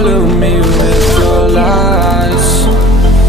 pollute me with your lies.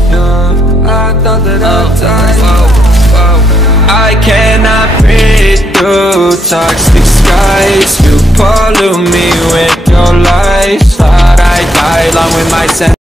Yeah, I thought that I'd oh, die. Oh, oh. I cannot breathe through toxic skies. You pollute me with your lies. Thought I'd die along with my sense